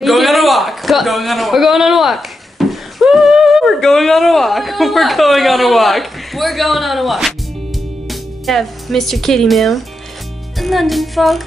Going on a walk. Go- Going on a walk. We're going on a walk. We're going on a walk. We're going on a walk. We're going on a walk. We have Mr. Kitty Meow. London Fog.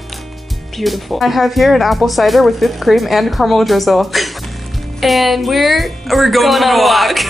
Beautiful. I have here an apple cider with whipped cream and caramel drizzle. And we're We're going, Going on, on a a walk.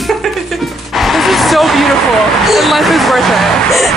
this is so beautiful, and life is worth it.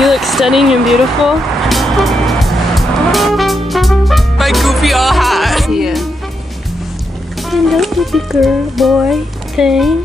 you look stunning and beautiful. My goofy all hat. Yeah. Hello, baby girl, boy, thing,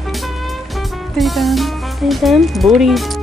They done. they them booties.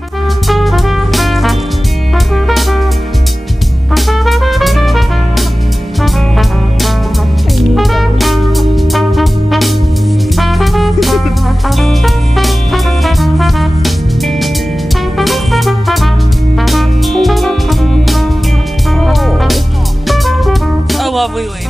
Lovely lady.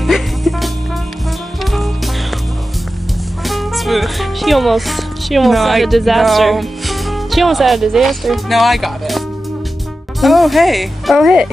Smooth. She almost, she almost No, had I- a disaster. She almost had a disaster. No, I got it. Hmm? Oh, hey. Oh hey.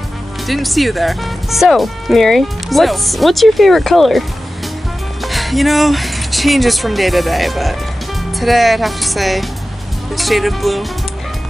Didn't see you there. So, Miri, what's what's your favorite color? You know, changes from day to day, but today I'd have to say the shade of blue.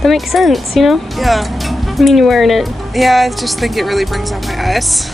That makes sense, you know? Yeah. I mean, you're wearing it. Yeah, I just think it really brings out my eyes.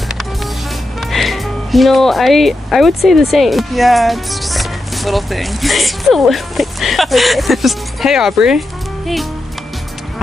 You know, I I would say the same. Yeah, it's just little things. It's a little bit. hey, Aubrey. Hey.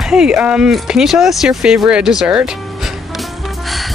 Hey, um, can you tell us your favorite dessert?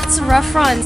It's a rough run.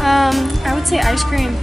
Um, I would say ice cream.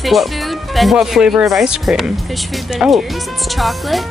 Fish What- food, Ben What and flavor of ice cream? Fish food, Ben Oh. and Jerry's. It's chocolate,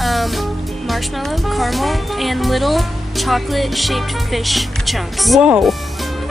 um, marshmallow, caramel, and little chocolate-shaped fish chunks. Whoa.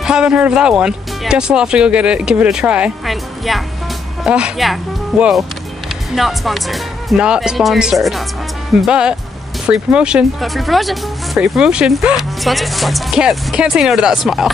Haven't heard of that one. Yeah. Guess we'll have to go get it, give it a try. I'm yeah, Ugh. yeah. Whoa. Not sponsored. Not Ben and Jerry's is sponsored. not sponsored. But free promotion. But free promotion. Free promotion. Sponsored. Sponsored. can't can't say no to that smile.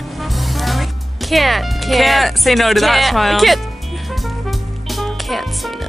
Can't. Can't. Can't say no to that smile. Can't. Can't say no.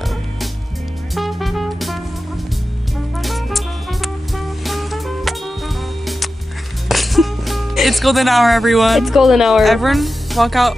It's golden hour, everyone. It's golden hour. everyone, walk out.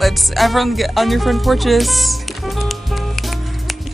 Let's everyone get on your front porches.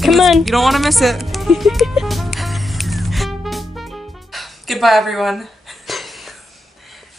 Come on. You don't want to miss it. Goodbye, everyone.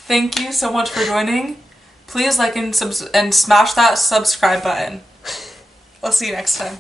Thank you so much for joining. Please like and subs and smash that subscribe button. I'll see you next time.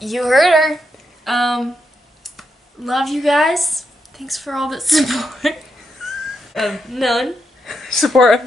You heard her. Um, love you guys. Thanks for all the support. Um, none. Support.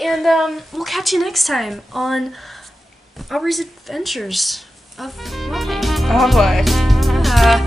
And um, we'll catch you next time on Aubrey's Adventures of Life. Oh boy.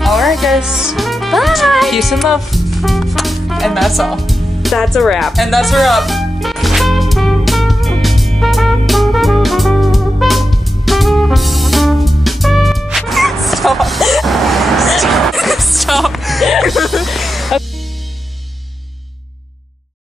Alright, guys. Bye. Peace and love. And that's all. That's a wrap. And that's a wrap. Okay.